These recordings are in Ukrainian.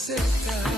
acertar.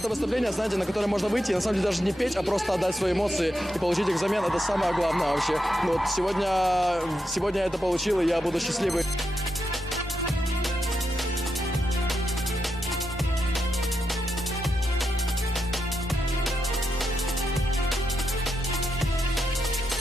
Это выступление, знаете, на которое можно выйти, и на самом деле даже не петь, а просто отдать свои эмоции и получить их взамен. Это самое главное вообще. Ну, вот сегодня, сегодня я это получил, и я буду счастливый.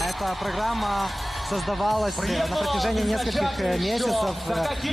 Эта программа создавалась на протяжении нескольких э, месяцев.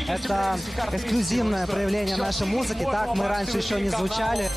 Это эксклюзивное проявление нашей музыки. Так мы раньше еще не звучали.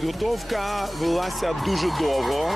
Підготовка велася дуже довго.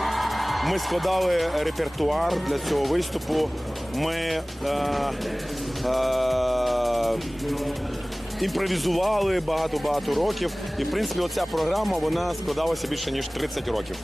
Ми складали репертуар для цього виступу. Ми е, е, імпровізували багато-багато років. І, в принципі, оця програма вона складалася більше ніж 30 років.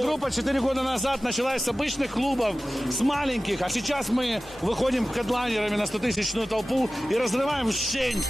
группа 4 года назад началась с обычных клубов, с маленьких, а сейчас мы выходим хедлайнерами на 100-тысячную толпу и разрываем щень.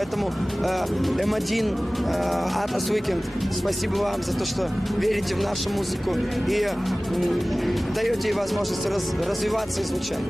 Поэтому э, М1, э, Atlas Weekend, спасибо вам за то, что верите в нашу музыку и м, даете ей возможность раз- развиваться и звучать.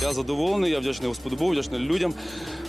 Я задоволений, я вдячний Господу Богу, вдячний людям,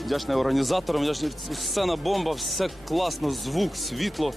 вдячний організаторам, вдячний сцена бомба, все класно, звук, світло,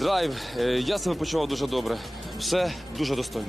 драйв. Е, Я себе почував дуже добре. Все дуже достойно.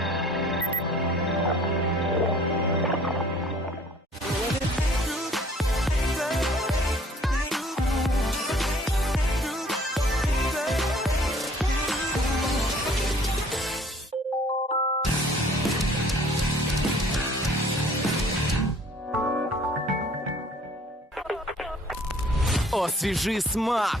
Освіжи смак.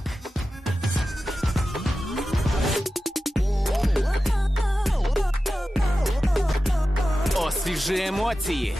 Освіжи емоції.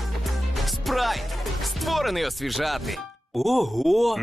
Спрайт. Створений освіжати. Ого!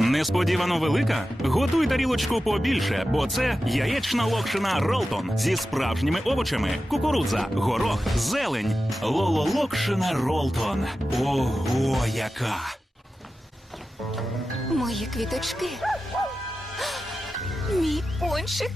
Несподівано велика? Готуй тарілочку побільше, бо це яєчна локшина Ролтон зі справжніми овочами: кукурудза, горох, зелень. Лололокшина Ролтон. Ого, яка! Мої квіточки. Мій пончик.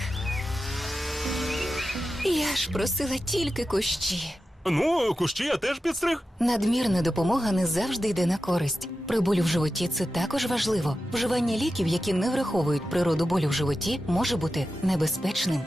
Я ж просила тільки кущі. Ну, кущі я теж підстриг. Надмірна допомога не завжди йде на користь. При болю в животі це також важливо. Вживання ліків, які не враховують природу болю в животі, може бути небезпечним.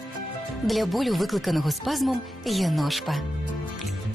Для болю, викликаного спазмом, є ношпа.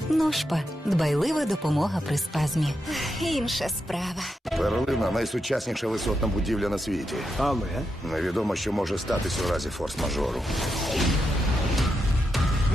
Ношпа дбайлива допомога при спазмі. Інша справа. Перлина найсучасніша висотна будівля на світі. Але Невідомо, що може статись у разі форс-мажору.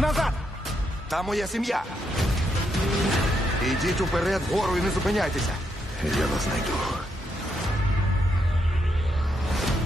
назад! Там моя сім'я. Ідіть уперед, вгору і не зупиняйтеся. Я вас знайду.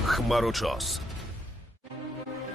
Хмарочос.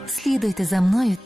Слідуйте за мною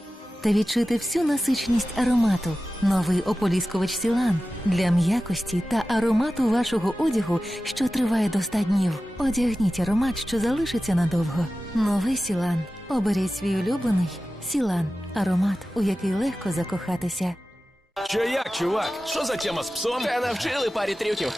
та відчуйте всю насичність аромату. Новий ополіскувач Сілан для м'якості та аромату вашого одягу, що триває до 100 днів. Одягніть аромат, що залишиться надовго. Новий Сілан. Оберіть свій улюблений Сілан. Аромат, у який легко закохатися. Що як, чувак? Що за тема з псом? Та навчили парі трюків.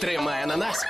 Тримає на нас.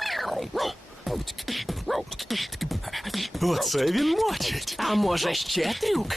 Оце він мочить. А може ще трюк?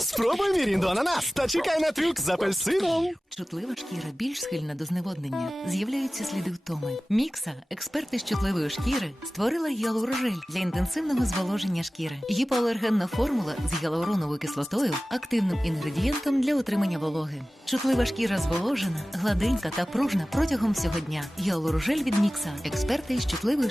Спробуй Мірінду ананас та чекай на трюк з апельсином. Чутлива шкіра більш схильна до зневоднення. З'являються сліди втоми. Мікса, експерти з чутливої шкіри, створила гіалурожель для інтенсивного зволоження шкіри. Гіпоалергенна формула з гіалуроновою кислотою активним інгредієнтом для отримання вологи. Чутлива шкіра зволожена, гладенька та пружна протягом всього дня. Гіалурожель від Мікса, експерти із чутливої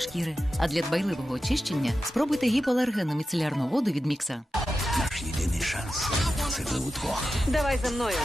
шкіри. А для дбайливого очищення спробуйте гіпоалергенну міцелярну воду від Мікса. Наш єдиний шанс це ви удвох. Давай за мною.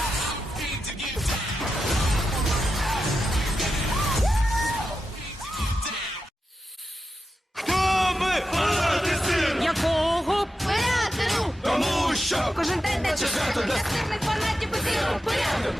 Хто ми? палати син? Якого? Порядку! Тому що Кожен день де чекати для сильних фанатів потрібен порядок.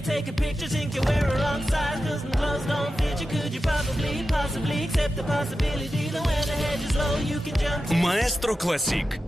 Is taking pictures? Think you wear a wrong size cause the clothes don't fit you? Could you probably, possibly accept the possibility that when the hedge is low, you can jump Маестро Класік.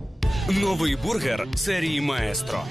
Новий бургер серії Маестро.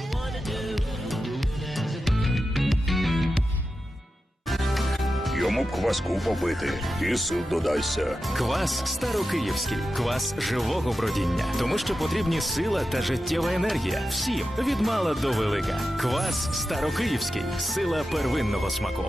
Йому б кваску попити і сил додайся. Квас старокиївський, квас живого бродіння, тому що потрібні сила та життєва енергія. Всім від мала до велика. Квас старокиївський, сила первинного смаку.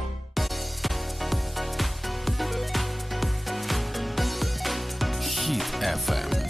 Хіт FM.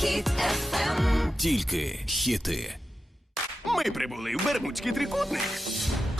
Хіт ФМ. Тільки хіти. Ми прибули в Бермудський трикутник.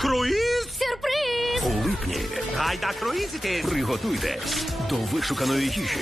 Круїз Сюрприз! у липні. Гайда круїзити. Приготуйтесь до вишуканої їжі,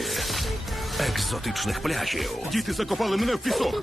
екзотичних пляжів. Діти закопали мене в пісок.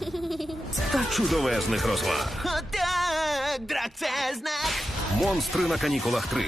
Та чудовезних розваг. Так, драк це знак. Монстри на канікулах 3.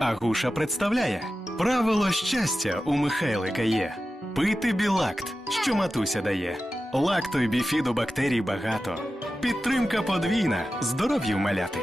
Агуша представляє правило щастя у Михайлика є. Пити білакт, що матуся дає. Лакту й біфіду бактерій багато. Підтримка подвійна, здоров'ю маляти.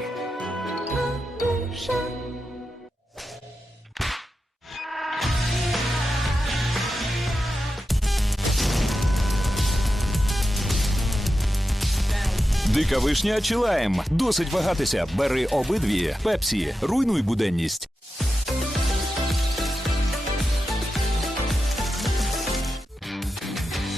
Дика вишня чи лайм? Досить вагатися. Бери обидві. Пепсі. Руйнуй буденність.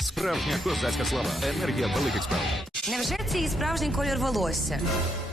Справжня козацька слава. Енергія великих справ. Невже це і справжній колір волосся?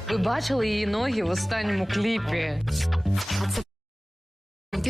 Ви бачили її ноги в останньому кліпі.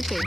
Дітей.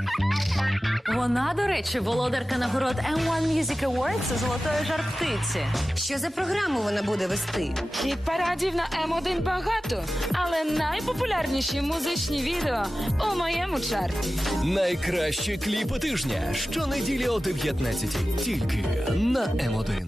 Вона, до речі, володарка нагород M1 Music Awards золотої жар птиці. Що за програму вона буде вести? Хіт парадів на М1 багато, але найпопулярніші музичні відео у моєму чарті. Найкращі кліпи тижня щонеділі о 19 тільки на М1.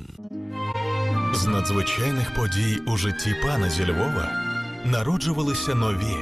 З надзвичайних подій у житті пана зі Львова народжувалися нові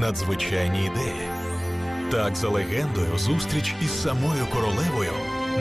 надзвичайні ідеї. Так, за легендою, зустріч із самою королевою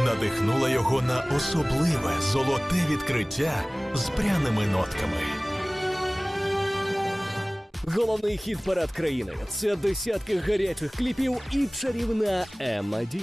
надихнула його на особливе золоте відкриття з пряними нотками. Головний хіт парад країни це десятки гарячих кліпів і чарівна Емма Ді.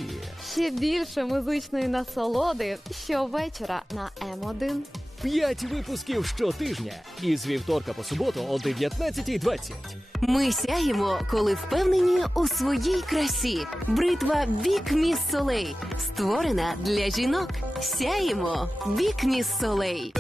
Ще більше музичної насолоди щовечора на М1. П'ять випусків щотижня із вівторка по суботу о 19.20. Ми сяємо, коли впевнені у своїй красі. Бритва Бік Міс Солей створена для жінок. Сяємо Бік Міс Солей.